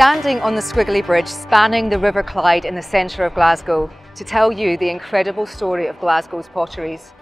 Standing on the Squiggly Bridge spanning the River Clyde in the centre of Glasgow to tell you the incredible story of Glasgow's potteries.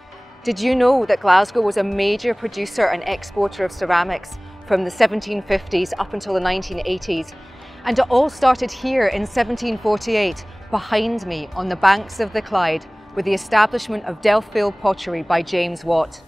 Did you know that Glasgow was a major producer and exporter of ceramics from the 1750s up until the 1980s? And it all started here in 1748 behind me on the banks of the Clyde with the establishment of Delftfield Pottery by James Watt.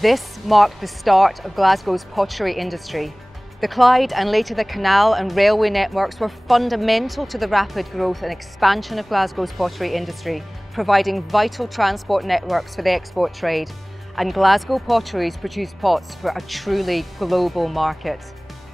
This marked the start of Glasgow's pottery industry the Clyde and later the canal and railway networks were fundamental to the rapid growth and expansion of Glasgow's pottery industry, providing vital transport networks for the export trade. And Glasgow potteries produce pots for a truly global market.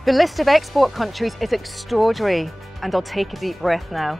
The list of export countries is extraordinary, and I'll take a deep breath now.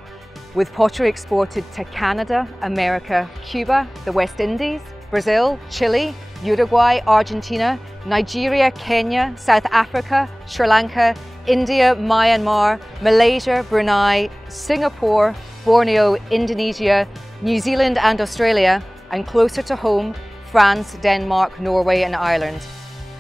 With pottery exported to Canada, America, Cuba, the West Indies, Brazil, Chile, Uruguay, Argentina, Nigeria, Kenya, South Africa, Sri Lanka, India, Myanmar, Malaysia, Brunei, Singapore, Borneo, Indonesia, New Zealand and Australia, and closer to home, France, Denmark, Norway and Ireland.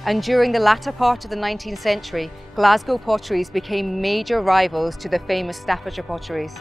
And during the latter part of the 19th century, Glasgow potteries became major rivals to the famous Staffordshire potteries.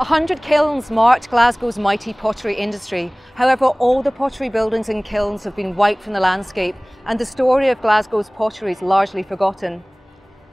A hundred kilns marked Glasgow's mighty pottery industry. However, all the pottery buildings and kilns have been wiped from the landscape and the story of Glasgow's pottery is largely forgotten.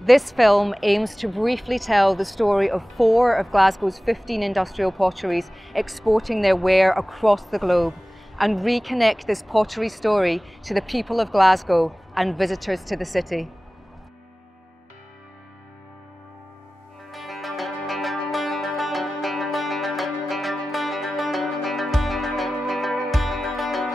This film aims to briefly tell the story of four of Glasgow's 15 industrial potteries exporting their ware across the globe and reconnect this pottery story to the people of Glasgow and visitors to the city.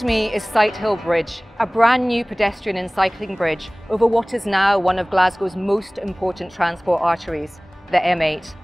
Behind me is Sighthill Bridge, a brand new pedestrian and cycling bridge over what is now one of Glasgow's most important transport arteries, the M8.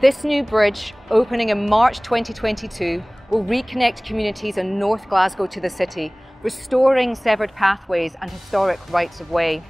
This new bridge, opening in March 2022, will reconnect communities in North Glasgow to the city, restoring severed pathways and historic rights of way.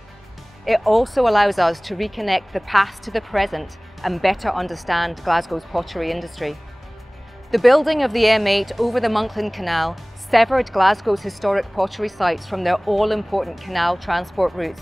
It also allows us to reconnect the past to the present and better understand Glasgow's pottery industry. The building of the M8 over the Monkland Canal severed Glasgow's historic pottery sites from their all-important canal transport routes.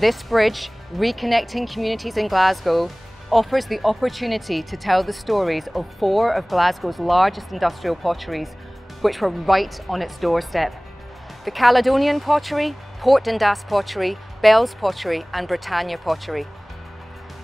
This bridge, reconnecting communities in Glasgow, offers the opportunity to tell the stories of four of Glasgow's largest industrial potteries, which were right on its doorstep. The Caledonian Pottery, Port Dundas Pottery, Bell's Pottery and Britannia Pottery.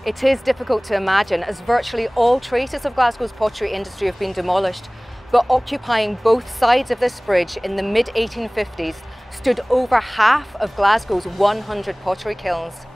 It is difficult to imagine as virtually all traces of Glasgow's pottery industry have been demolished, but occupying both sides of this bridge in the mid-1850s stood over half of Glasgow's 100 pottery kilns.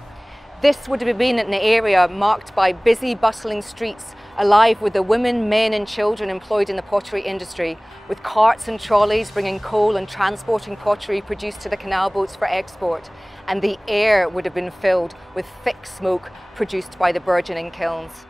This would have been an area marked by busy, bustling streets, alive with the women, men and children employed in the pottery industry, with carts and trolleys bringing coal and transporting pottery produced to the canal boats for export. And the air would have been filled with thick smoke produced by the burgeoning kilns.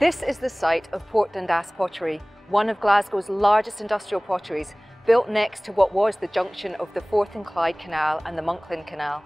This is the site of Port Dundas Pottery, one of Glasgow's largest industrial potteries, built next to what was the junction of the Forth and Clyde Canal and the Monkland Canal.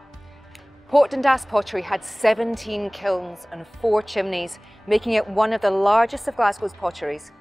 Port Dundas Pottery had 17 kilns and four chimneys, making it one of the largest of Glasgow's potteries.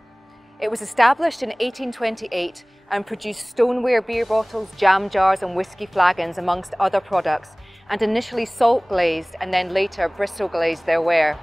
It was established in 1828 and produced stoneware beer bottles, jam jars and whisky flagons amongst other products, and initially salt glazed and then later Bristol glazed their ware.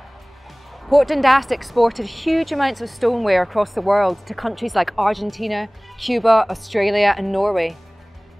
Port Dundas exported huge amounts of stoneware across the world to countries like Argentina, Cuba, Australia and Norway.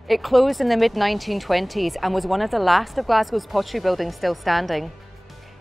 It closed in the mid-1920s and was one of the last of Glasgow's pottery buildings still standing.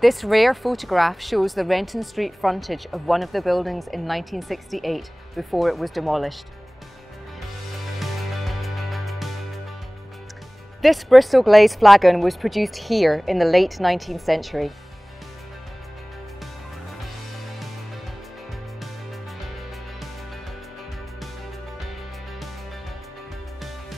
This rare photograph shows the Renton Street frontage of one of the buildings in 1968 before it was demolished. This Bristol glazed flagon was produced here in the late 19th century.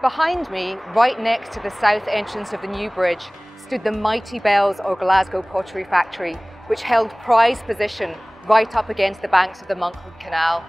Behind me, right next to the south entrance of the new bridge, stood the mighty bells or Glasgow Pottery Factory, which held prize position right up against the banks of the Monkland Canal.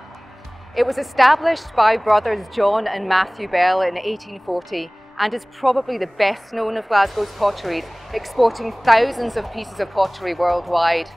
It was established by brothers John and Matthew Bell in 1840 and is probably the best known of Glasgow's potteries, exporting thousands of pieces of pottery worldwide.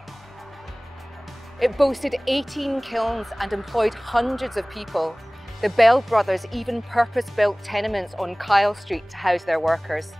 It boasted 18 kilns and employed hundreds of people. The Bell brothers even purpose-built tenements on Kyle Street to house their workers.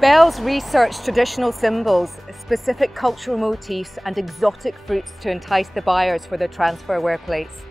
Bells researched traditional symbols, specific cultural motifs and exotic fruits to entice the buyers for their transferware plates.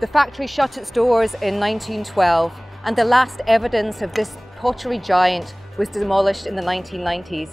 The factory shut its doors in 1912 and the last evidence of this pottery giant was demolished in the 1990s.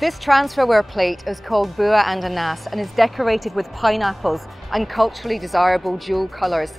This transferware plate is called Buah Nanas and is decorated with pineapples and culturally desirable jewel colours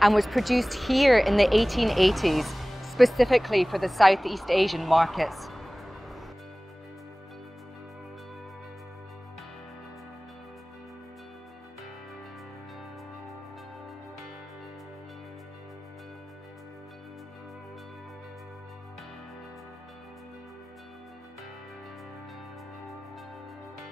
and was produced here in the 1880s specifically for the Southeast Asian markets.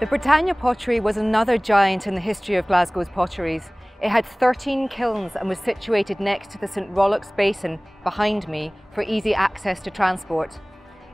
The Britannia pottery was another giant in the history of Glasgow's potteries. It had 13 kilns and was situated next to the St Rollox Basin behind me for easy access to transport.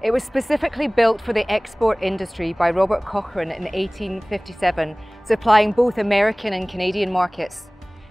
It was specifically built for the export industry by Robert Cochrane in 1857, supplying both American and Canadian markets.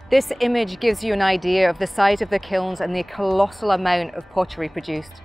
This image gives you an idea of the size of the kilns and the colossal amount of pottery produced.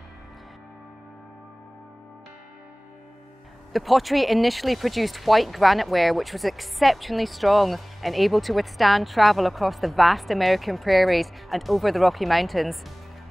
The pottery initially produced white granite ware which was exceptionally strong and able to withstand travel across the vast American prairies and over the Rocky Mountains.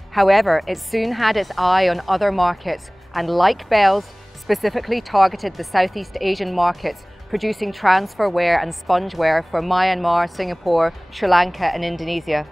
However, it soon had its eye on other markets and like Bell's, specifically targeted the Southeast Asian markets producing transfer ware and sponge ware for Myanmar, Singapore, Sri Lanka and Indonesia.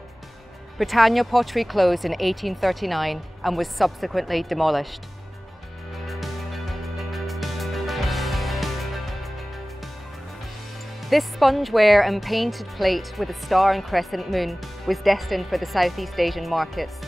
Britannia pottery closed in 1839 and was subsequently demolished. This spongeware and painted plate with a star and crescent moon was destined for the Southeast Asian markets.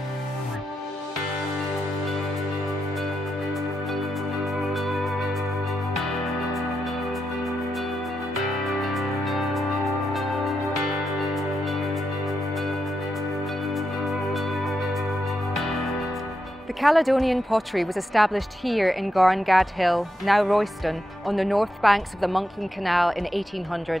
Caledonian pottery was established here in Garngad Hill, now Royston, on the north banks of the Monkland Canal in 1800.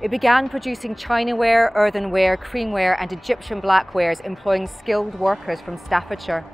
It began producing chinaware, earthenware, creamware and Egyptian blackwares employing skilled workers from Staffordshire.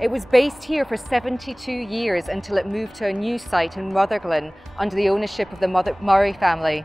It was based here for 72 years until it moved to a new site in Rutherglen under the ownership of the Murray family.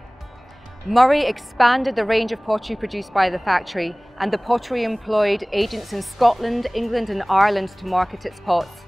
Murray expanded the range of pottery produced by the factory and the pottery employed agents in Scotland, England and Ireland to market its pots.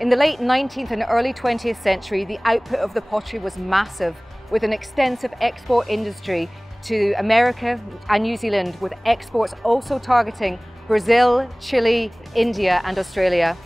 In the late 19th and early 20th century, the output of the pottery was massive, with an extensive export industry to America and New Zealand, with exports also targeting Brazil, Chile, India and Australia.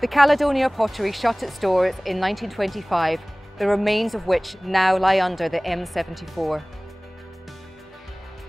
The Caledonia pottery shut its doors in 1925, the remains of which now lie under the M74.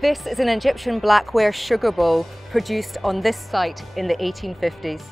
This is an Egyptian blackware sugar bowl produced on this site in the 1850s.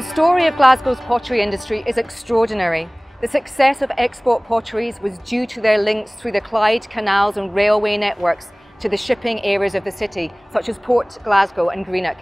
The story of Glasgow's pottery industry is extraordinary. The success of export potteries was due to their links through the Clyde canals and railway networks to the shipping areas of the city, such as Port Glasgow and Greenock.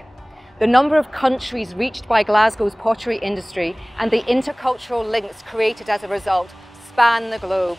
The number of countries reached by Glasgow's pottery industry and the intercultural links created as a result span the globe.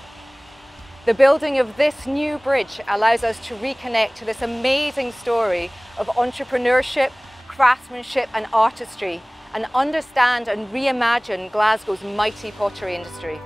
The building of this new bridge allows us to reconnect to this amazing story of entrepreneurship, craftsmanship and artistry and understand and reimagine Glasgow's mighty pottery industry.